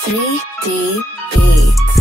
3D Beats.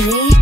me.